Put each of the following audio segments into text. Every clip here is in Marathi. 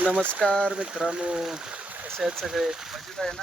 नमस्कार मित्रांनो कसे आहेत सगळे? मजेत आहे ना?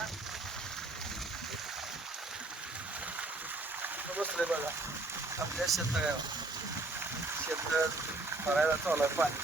इथं बसलोय बघा. आपल्या शेततळ्यावर. शेत भरायला चालू आहे पाणी.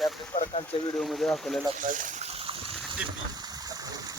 या आपल्या परकांच्या व्हिडिओमध्ये दाखवलेलं आपला टिपी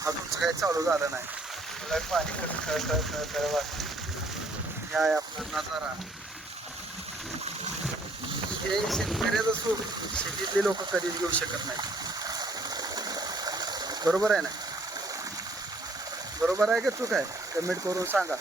अजून काही चालू झालं नाही. पाणी खळ खळ खळ खळ वाटतं हे आहे आपला नजारा. हे शेतकऱ्याचं सुख शेतीतले लोक कधीच घेऊ शकत नाही बरोबर आहे ना? बरोबर आहे का चूक आहे? कमेंट करून सांगा.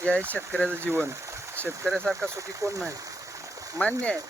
हे आहे शेतकऱ्याचं जीवन शेतकऱ्यासारखा सुखी कोण नाही? मान्य आहे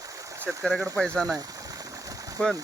शेतकऱ्याकडे पैसा नाही. पण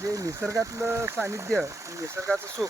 जे निसर्गातलं सानिध्य निसर्गाचं सुख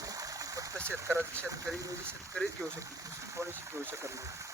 फक्त शेतकऱ्याचं शेतकरी म्हणजे शेतकरीच घेऊ शकतो कोणीच घेऊ शकत नाही.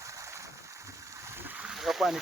बघा पाणी?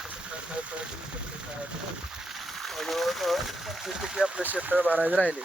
जवळजवळ आपलं शेततळ भरायचं राहिले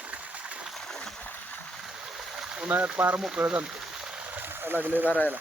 उन्हाळ्यात पार मोकळं झालं लागले भरायला.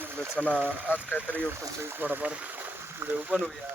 म्हटलं चला आज काहीतरी युट्यूबचं थोडाफार व्हिडिओ बनवूया.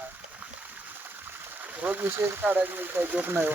रोज विशेष काढायचे काही जोक नाही हो.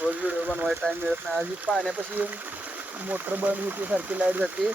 रोज व्हिडिओ बनवायला टाईम मिळत नाही. आधी पाण्यापाशी येऊन मोटर बंद होती सारखी लाइट जाते.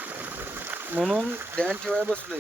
म्हणून ध्यान ठेवायला बसलोय.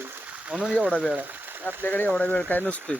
म्हणून एवढा वेळ आहे. आपल्याकडे एवढा वेळ काय नसतोय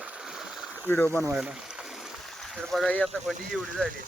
व्हिडिओ बनवायला. तर बघा ही आता बंडी एवढी झाली.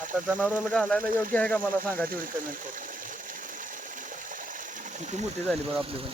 आता जनावराला घालायला योग्य आहे का मला सांगा तेवढी कमेंट करून. किती मोठी झाली बघा आपली पण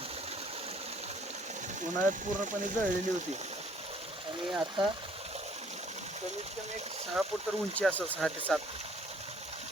उन्हाळ्यात पूर्णपणे जळलेली होती. आणि आता कमीत कमी एक सहा फूट तर उंची असं सहा ते सात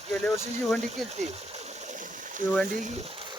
गेल्या वर्षी जी वंडी केली ती वंडी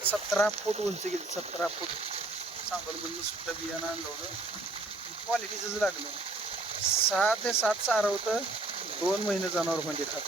सतरा फूट उंची गेली सतरा फूट. सांगोलमधून सुद्धा बियाणं आणलं होतं. क्वालिटीचंच लागलं. सहा ते सात चारा होतं. दोन महिने जनावर भांडी खात.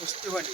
नुसती भांडी.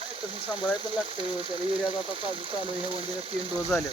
नाही तसं सांभाळायला पण लागतं त्याला एरियात आता चालू चालू आहे, ह्या वंडीला तीन डोस झाले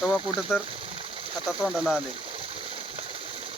तेव्हा कुठं तर हातात तोंडाला आले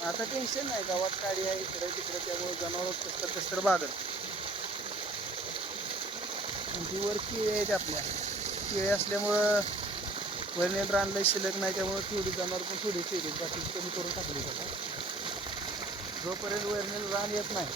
आता टेन्शन नाही. गावात गाडी आहे. इकडे तिकडे त्यामुळे जनावर कस्तर कस्तर कसं बागल ती वर केळी आहेत आपल्या. केळी असल्यामुळं वरनेल रानलं शिल्लक नाही त्यामुळे थोडी जाणार पण थोडी केली बाकी कमी करून टाकली जातात. जोपर्यंत वरनेल रान येत नाही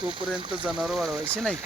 तोपर्यंत जनावर वाढवायची नाही.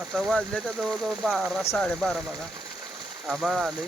आता वाजले त्या जवळजवळ बारा साडेबारा बघा. आबाळ आले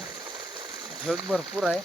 ढग भरपूर आहे.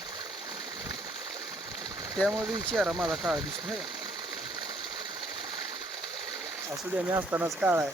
त्यामुळे चेहरा माझा काळा दिसतोय. असू द्या मी असतानाच काळा आहे.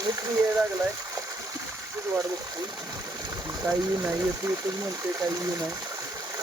इतकी वेळ लागलाय. खूप वाट बघतोय. काही नाही येतो येतोच म्हणते काही नाही.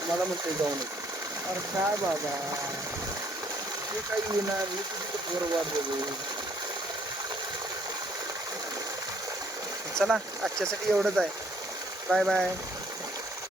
मला म्हणते जाऊ नये अरे काय बाबा? ते काही येणार मी तुझी वर वाट बघू. चला आजच्यासाठी एवढंच आहे. Bye bye.